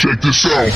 Check this out.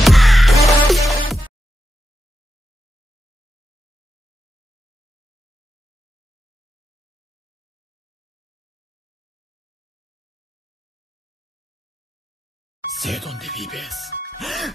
Sé dónde vives.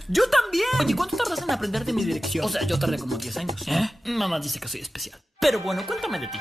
¡Yo también! Oye, ¿cuánto tardas en aprender de mi dirección? O sea, yo tardé como 10 años. ¿Eh? Mamá dice que soy especial. Pero bueno, cuéntame de ti.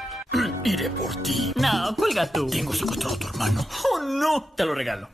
Iré por ti. No, cuelga tú. Tengo secuestrado a tu hermano. ¡Oh, no! Te lo regalo.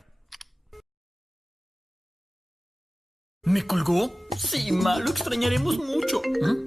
¿Me colgó? Sí, ma, lo extrañaremos mucho. ¿Mm?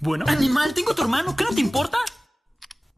Bueno. Animal, tengo a tu hermano. ¿Qué no te importa?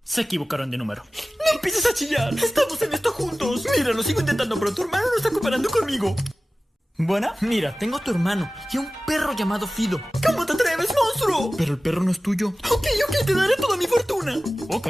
Se equivocaron de número. No empieces a chillar. Estamos en esto juntos. Mira, lo sigo intentando, pero tu hermano no está cooperando conmigo. Buena, mira, tengo a tu hermano y a un perro llamado Fido. ¿Cómo te atreves, monstruo? Pero el perro no es tuyo. Ok, ok, te daré toda mi fortuna. Ok.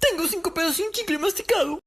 Tengo cinco pesos y un chicle masticado.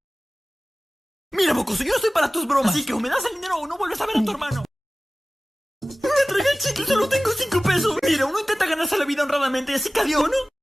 Mira, mocoso, yo no estoy para tus bromas. Así que o me das el dinero o no vuelves a ver a tu hermano. Me tragué el chicle, solo tengo cinco pesos. Mira, uno intenta ganarse la vida honradamente, así que adiós, ¿no?